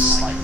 Slightly.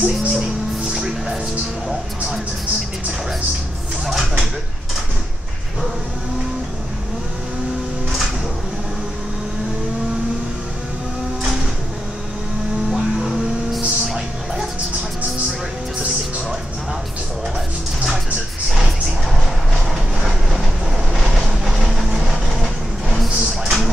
60, 3 left, long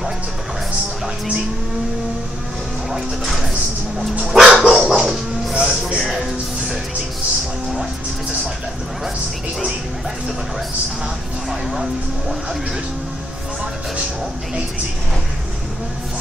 Right of the crest, 90. Rest of the crest, 120. Thirty, slight right, is a slight left of the crest, 80, left of the crest, and five right, 100. Five left short, 80.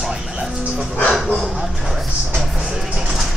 Five left of the road, and crest, 130.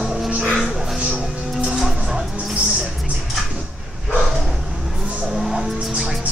Caution, four left short, to the five right, 70. Four right, tight,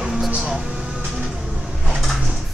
opens long.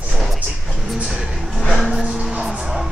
40, turning, left, half long.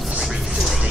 350.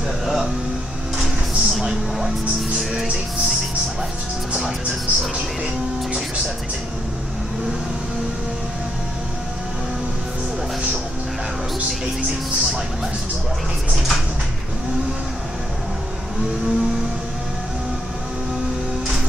That up. Slight right, 30, 6 left, tightens, keep in, 270. Four left short, narrows, 80, slight left, 180.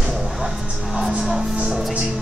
Four right, half long, 40.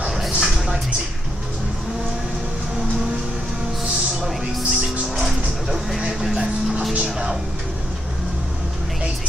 Crest, 90. Slowly, 6 right, don't head left, touching now. 80.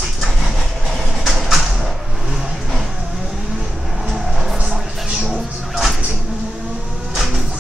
Five left short, 90.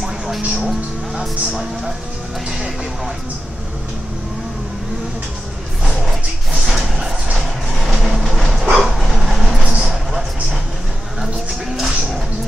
Five right short, and slight left, a hairpin right. 40, straight left. Slight right, and three left short,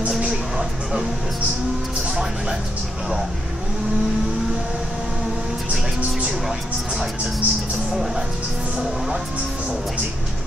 three right, opens, five left, long. Into late, two right, tightens, into four left, four right, 40. Four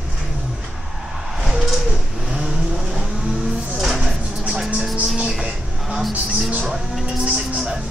and six right, into six left.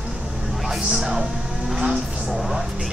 Ice now, and four right, 80,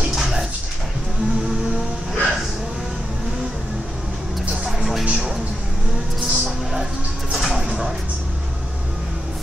keep left. Five right short, the left, five right.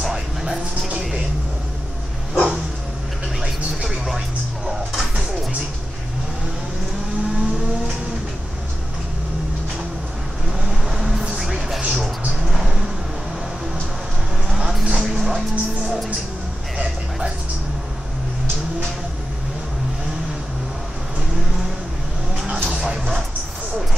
Five left,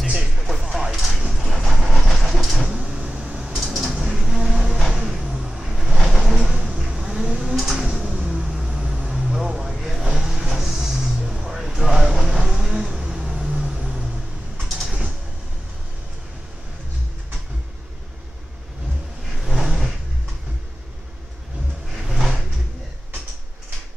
minute,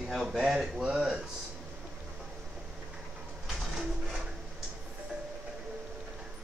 See how bad it was.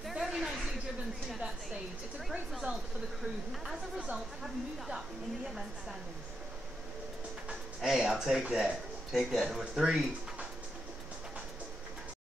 Very nicely driven to that stage. It's a great result for the crew, who as a result have moved up in the event standings. Hey, I'll take that. Take that. Number three,